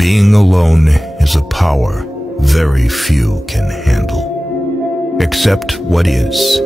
Being alone is a power very few can handle. Accept what is.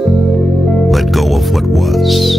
Let go of what was.